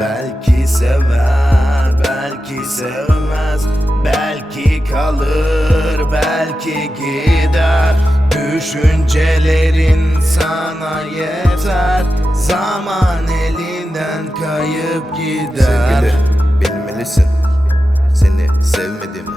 Belki sever, belki sevmez. Belki kalır, belki gider. Düşüncelerin sana yeter. Zaman elinden kayıp gider. Sevgili bilmelisin. Seni sevmediğimi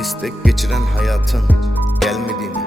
İstek geçiren hayatın gelmediğini.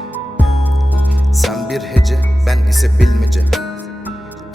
Sen bir hece ben ise bilmece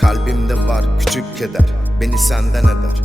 Kalbimde var küçük keder beni senden eder.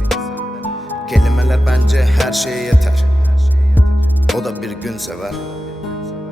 Kelimeler bence her şeye yeter. O da bir gün sever.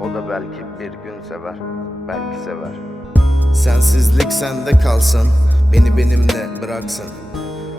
O da belki bir gün sever Belki sever. Sensizlik sende kalsın Beni benimle bıraksın.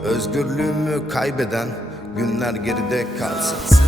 Özgürlüğümü kaybeden Günler geride kalsın.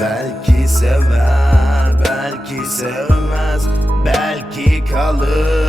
Belki sever, belki sevmez Belki kalır,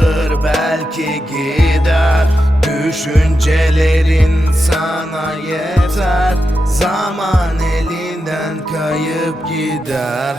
belki gider. Düşüncelerin sana yeter. Zaman elinden kayıp gider.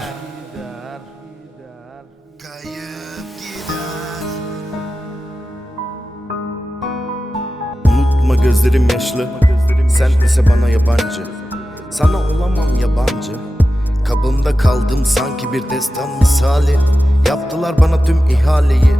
Kayıp gider. Unutma gözlerim yaşlı. Sen ise bana yabancı. Sana olamam yabancı. Kabımda kaldım sanki bir destan misali. Yaptılar bana tüm ihaleyi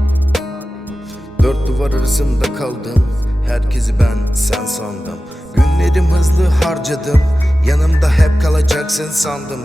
Dört duvar arasında kaldım. Herkesi ben sen sandım. Günlerim hızlı harcadım. Yanımda hep kalacaksın sandım.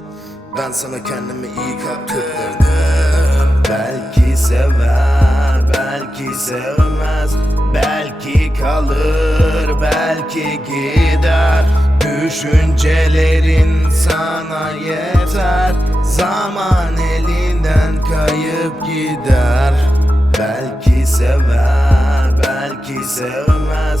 Ben sana kendimi iyi kaptırdım Belki sever, belki sevmez. Belki kalır, belki gider. Düşüncelerin sana yeter. Zaman elinden kayıp gider Belki sever, belki sevmez.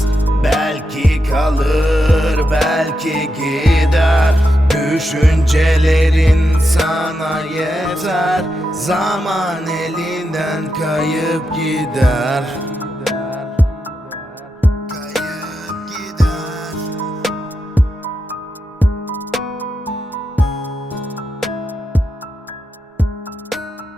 Belki kalır, belki gider. Düşüncelerin sana yeter. Zaman elinden kayıp gider